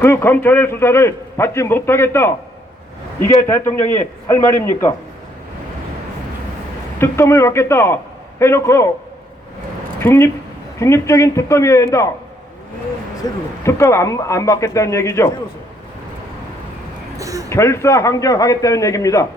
그 검찰의 수사를 받지 못하겠다. 이게 대통령이 할 말입니까? 특검을 받겠다 해놓고 중립, 중립적인 특검이어야 한다. 특검 안, 안 받겠다는 얘기죠. 결사항정하겠다는 얘기입니다.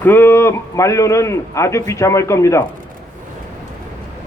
그 말로는 아주 비참할 겁니다.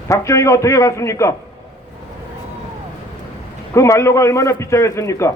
박정희가 어떻게 갔습니까? 그 말로가 얼마나 비참했습니까?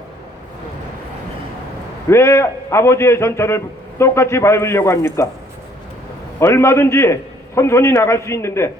왜 아버지의 전철을 똑같이 밟으려고 합니까? 얼마든지 선선히 나갈 수 있는데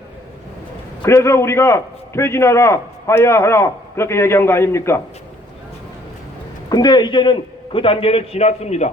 그래서 우리가 퇴진하라 하야하라 그렇게 얘기한 거 아닙니까? 근데 이제는 그 단계를 지났습니다.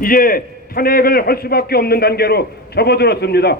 이제 탄핵을 할 수밖에 없는 단계로 접어들었습니다.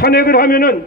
탄핵을 하면은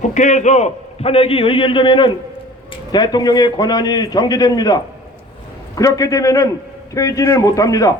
국회에서 탄핵이 의결되면은 대통령의 권한이 정지됩니다. 그렇게 되면은 퇴진을 못합니다.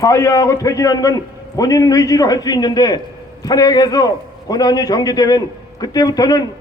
하야하고 퇴진하는 건 본인 의지로 할 수 있는데 탄핵해서 권한이 정지되면 그때부터는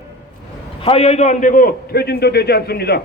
하야도 안 되고 퇴진도 되지 않습니다.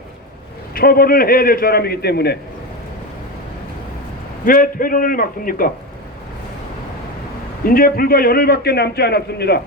처벌을 해야 될 사람이기 때문에 왜 퇴로를 막습니까? 이제 불과 열흘밖에 남지 않았습니다.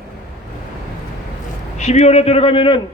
12월에 들어가면은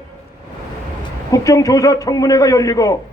국정조사 청문회가 열리고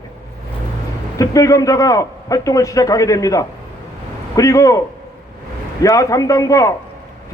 특별검사가 활동을 시작하게 됩니다. 그리고 야3당과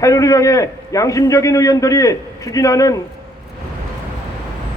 새누리당의 양심적인 의원들이 추진하는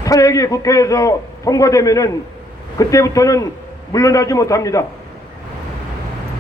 탄핵이 국회에서 통과되면은 그때부터는 물러나지 못합니다.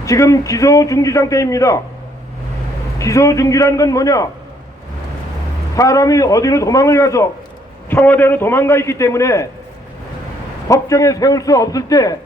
지금 기소 중지 상태입니다. 기소 중지라는 건 뭐냐? 사람이 어디로 도망을 가서 청와대로 도망가 있기 때문에 법정에 세울 수 없을 때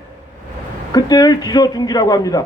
그때를 기소 중지라고 합니다.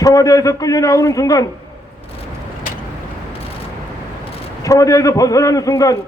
청와대에서 끌려 나오는 순간 청와대에서 벗어나는 순간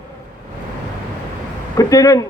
그때는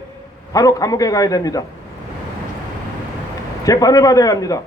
바로 감옥에 가야 됩니다. 재판을 받아야 합니다.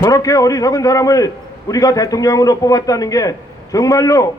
저렇게 어리석은 사람을 우리가 대통령으로 뽑았다는 게 정말로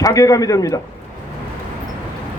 자괴감이 됩니다.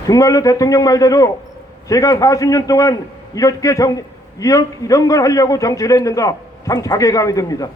정말로 대통령 말대로 제가 40년 동안 이렇게 정, 이런, 이런 걸 하려고 정치를 했는가 참 자괴감이 듭니다.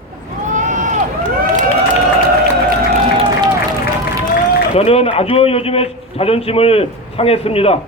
저는 아주 요즘에 자존심을 상했습니다.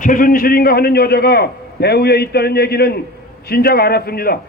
최순실인가 하는 여자가 배후에 있다는 얘기는 진작 알았습니다.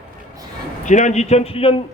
지난 2007년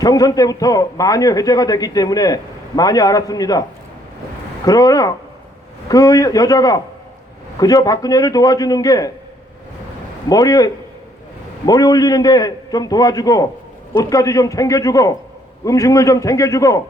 경선 때부터 많이 회자가 됐기 때문에 많이 알았습니다. 그러나 그 여- 여자가 그저 박근혜를 도와주는 게 머리 머리 올리는데 좀 도와주고 옷까지 좀 챙겨주고 음식물 좀 챙겨주고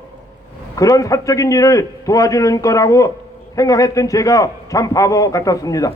그런 사적인 일을 도와주는 거라고 생각했던 제가 참 바보 같았습니다.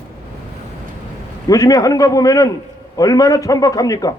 요즘에 하는 거 보면은 얼마나 천박합니까?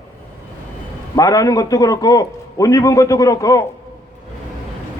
말하는 것도 그렇고 옷 입은 것도 그렇고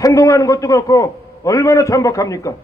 행동하는 것도 그렇고 얼마나 천박합니까?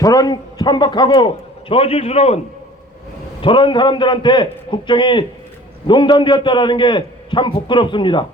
저런 천박하고 저질스러운 저런 사람들한테 국정이 농단되었다라는 게 참 부끄럽습니다.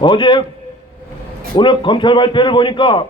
어제 오늘 검찰 발표를 보니까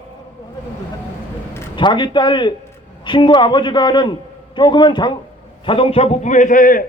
자기 딸 친구 아버지가 하는 조그만 장, 자동차 부품 회사에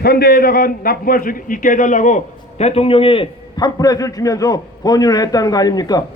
현대에다가 납품할 수 있게 해달라고 대통령이 팜플렛을 주면서 권유를 했다는 거 아닙니까?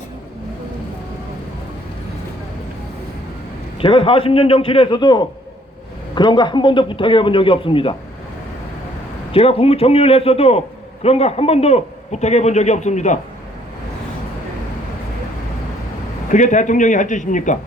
제가 40년 정치를 했어도 그런 거 한 번도 부탁해 본 적이 없습니다. 제가 국무총리를 했어도 그런 거 한 번도 부탁해 본 적이 없습니다. 그게 대통령이 할 짓입니까?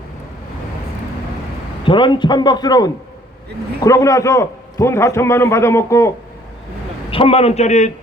저런 참박스러운 그러고 나서 돈 4천만 원 받아먹고 천만 원짜리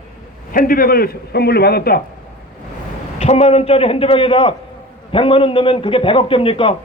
핸드백을 서- 선물로 받았다. 천만 원짜리 핸드백에다 100만 원 넣으면 그게 100억 됩니까?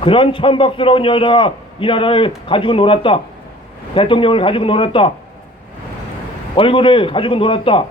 그런 천박스러운 여자가 이 나라를 가지고 놀았다. 대통령을 가지고 놀았다. 얼굴을 가지고 놀았다.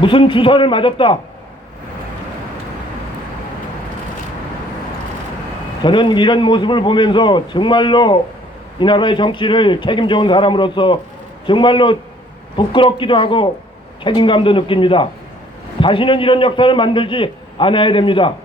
무슨 주사를 맞았다. 저는 이런 모습을 보면서 정말로 이 나라의 정치를 책임져온 사람으로서 정말로 부끄럽기도 하고 책임감도 느낍니다. 다시는 이런 역사를 만들지 않아야 됩니다.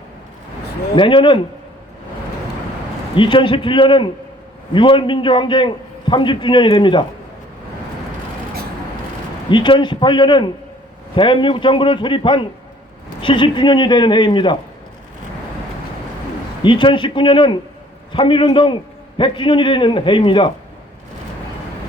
내년은 2017년은 6월 민주항쟁 30주년이 됩니다. 2018년은 대한민국 정부를 수립한 70주년이 되는 해입니다. 2019년은 3.1운동 100주년이 되는 해입니다.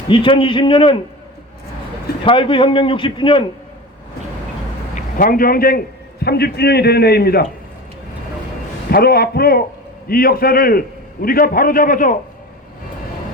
2020년은 4.19 혁명 60주년 광주항쟁 30주년이 되는 해입니다. 바로 앞으로 이 역사를 우리가 바로 잡아서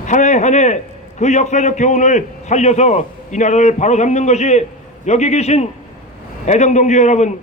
한 해 한 해 그 역사적 교훈을 살려서 이 나라를 바로 잡는 것이 여기 계신 애정동지 여러분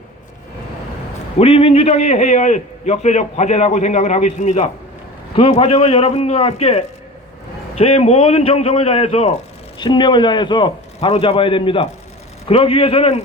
우리 민주당이 해야 할 역사적 과제라고 생각을 하고 있습니다. 그 과정을 여러분과 함께 제 모든 정성을 다해서 신명을 다해서 바로 잡아야 됩니다. 그러기 위해서는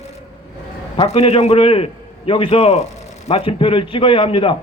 박근혜 정부를 여기서 마침표를 찍어야 합니다.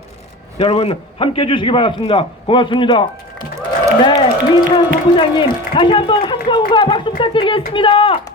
여러분 함께 해주시기 바랍니다. 고맙습니다. 네, 이인찬 본부장님 다시 한번 함성과 박수 부탁드리겠습니다.